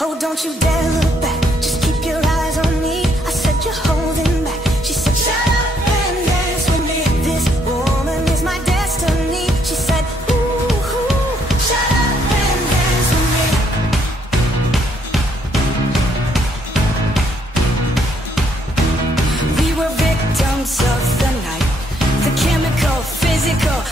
Oh, don't you dare look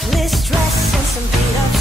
dress, and some beat-up.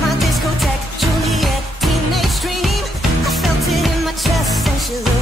My discotheque, Juliet, teenage dream. I felt it in my chest, and she looked.